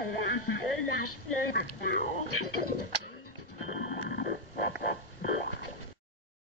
way he always.